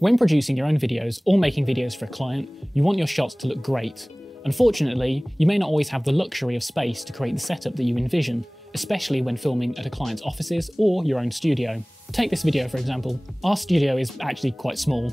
When producing your own videos or making videos for a client, you want your shots to look great. Unfortunately, you may not always have the luxury of space to create the setup that you envision, especially when filming at a client's offices or your own studio. Take this video for example. Our studio is actually quite small,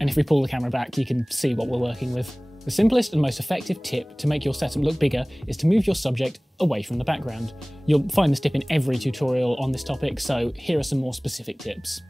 and if we pull the camera back, you can see what we're working with. The simplest and most effective tip to make your setup look bigger is to move your subject away from the background. You'll find this tip in every tutorial on this topic, so here are some more specific tips.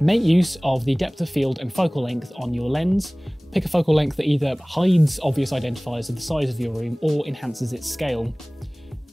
Make use of the depth of field and focal length on your lens. Pick a focal length that either hides obvious identifiers of the size of your room or enhances its scale.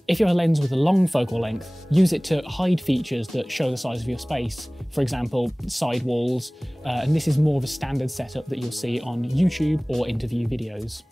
If you have a lens with a long focal length, use it to hide features that show the size of your space, for example, side walls, uh, and this is more of a standard setup that you'll see on YouTube or interview videos.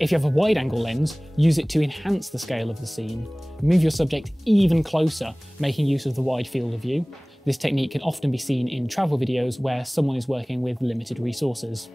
If you have a wide angle lens, use it to enhance the scale of the scene. Move your subject even closer, making use of the wide field of view. This technique can often be seen in travel videos where someone is working with limited resources.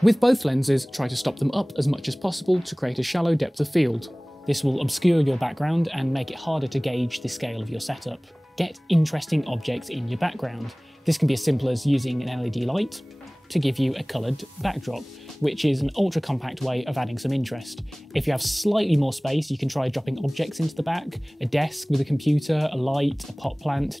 With both lenses, try to stop them up as much as possible to create a shallow depth of field. This will obscure your background and make it harder to gauge the scale of your setup. Get interesting objects in your background. This can be as simple as using an LED light to give you a coloured backdrop, which is an ultra compact way of adding some interest. If you have slightly more space, you can try dropping objects into the back, a desk with a computer, a light, a pot plant,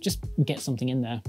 just get something in there.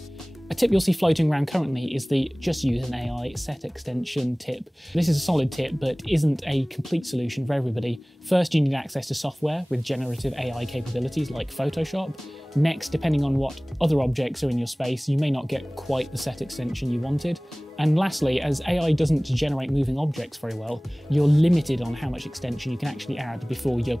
A tip you'll see floating around currently is the just use an AI set extension tip. This is a solid tip, but isn't a complete solution for everybody. First, you need access to software with generative AI capabilities like Photoshop. Next, depending on what other objects are in your space, you may not get quite the set extension you wanted. And lastly, as AI doesn't generate moving objects very well, you're limited on how much extension you can actually add before you're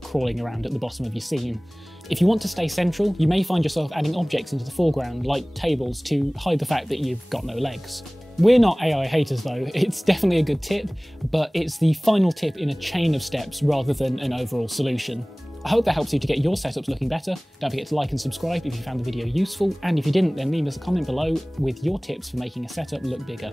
crawling around at the bottom of your scene. If you want to stay central, you may find yourself adding objects into the foreground, like tables, to hide the fact that you've got no legs. We're not AI haters though, it's definitely a good tip, but it's the final tip in a chain of steps rather than an overall solution. I hope that helps you to get your setups looking better. Don't forget to like and subscribe if you found the video useful, and if you didn't, then leave us a comment below with your tips for making a setup look bigger.